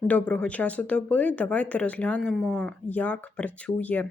Доброго часу доби. Давайте розглянемо, як працює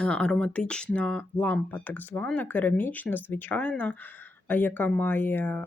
е, ароматична лампа, так звана, керамічна, звичайна, яка має е,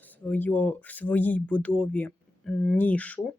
в свою в своїй будові нішу,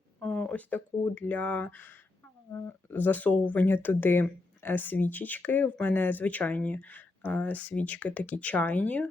ось таку для е, засовування туди е, свічечки. В мене звичайні е, свічки такі чайні. Е,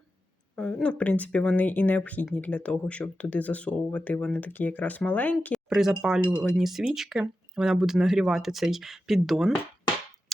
Ну, в принципі, вони і необхідні для того, щоб туди засовувати. Вони такі якраз маленькі. При запалюванні свічки вона буде нагрівати цей піддон,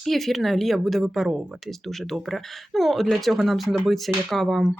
і ефірна олія буде випаровуватись дуже добре. Ну, для цього нам знадобиться, яка вам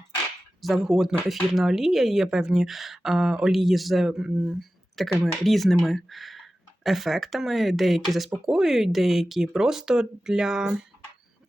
завгодно ефірна олія. Є певні а, олії з м, такими різними ефектами. Деякі заспокоюють, деякі просто для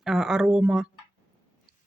а, арома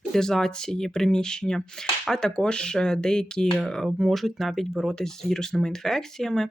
дезації приміщення, а також е, деякі е, можуть навіть боротись з вірусними інфекціями,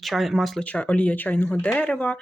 чай, масло чай, олія чайного дерева,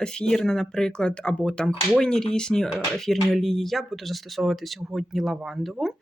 ефірна, наприклад, або там хвойні різні е, ефірні олії. Я буду застосовувати сьогодні лавандову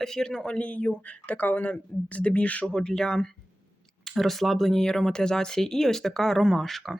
ефірну олію, така вона здебільшого для розслаблення і ароматизації, і ось така ромашка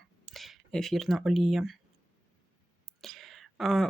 ефірна олія.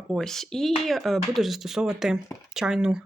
Ось, і е, буду застосовувати чайну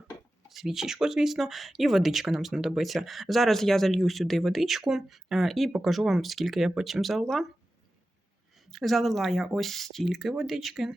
свічечку, звісно, і водичка нам знадобиться. Зараз я залью сюди водичку е, і покажу вам, скільки я потім залила. Залила я ось стільки водички,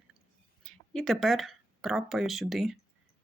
і тепер крапаю сюди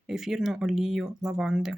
ефірну олію лаванди.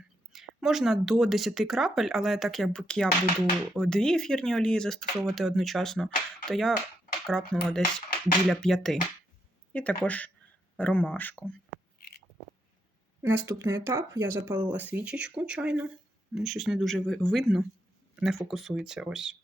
Можна до 10 крапель, але так як я буду дві ефірні олії застосовувати одночасно, то я крапнула десь біля 5. І також ромашку. Наступний етап я запалила свічечку чайну. Ну, Щось не дуже видно, не фокусується ось.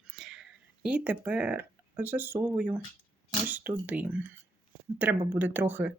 І тепер засовую ось туди. Треба буде трохи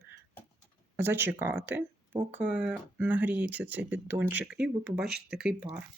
зачекати, поки нагріється цей піддончик, і ви побачите такий пар.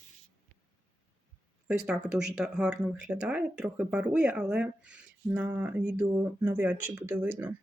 Ось так дуже гарно виглядає, трохи парує, але на відео навряд чи буде видно.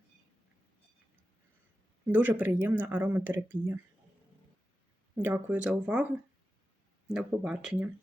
Дуже приємна ароматерапія. Дякую за увагу. До побачення.